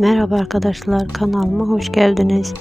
Merhaba arkadaşlar kanalıma hoş geldiniz.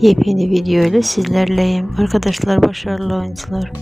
Yepyeni video ile sizlerleyim. Arkadaşlar başarılı oyuncular.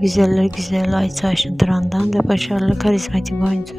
Güzeller güzel Ayça Aşıntıran'dan ve başarılı karizmatik oyuncu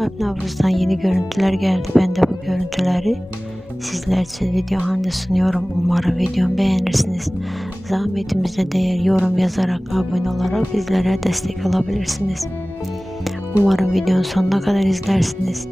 Alp Navruz'dan yeni görüntüler geldi. Ben de bu görüntüleri sizler için video halinde sunuyorum. Umarım videomu beğenirsiniz. Zahmetimize değer yorum yazarak abone olarak bizlere destek olabilirsiniz. Umarım videonun sonuna kadar izlersiniz.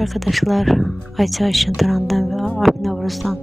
Arkadaşlar Ayça Aşıntıran'dan ve Alp Navruz'dan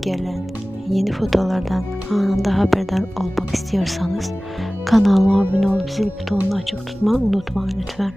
gelen yeni fotolardan anında haberdar olmak istiyorsanız kanalıma abone olup zil butonunu açık tutmayı unutmayın lütfen.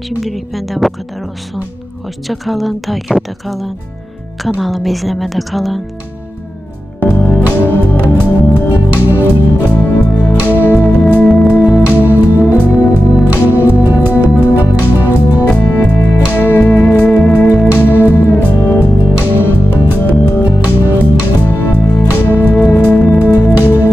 Şimdilik benden bu kadar olsun. Hoşça kalın, takipte kalın. Kanalımı izlemede kalın.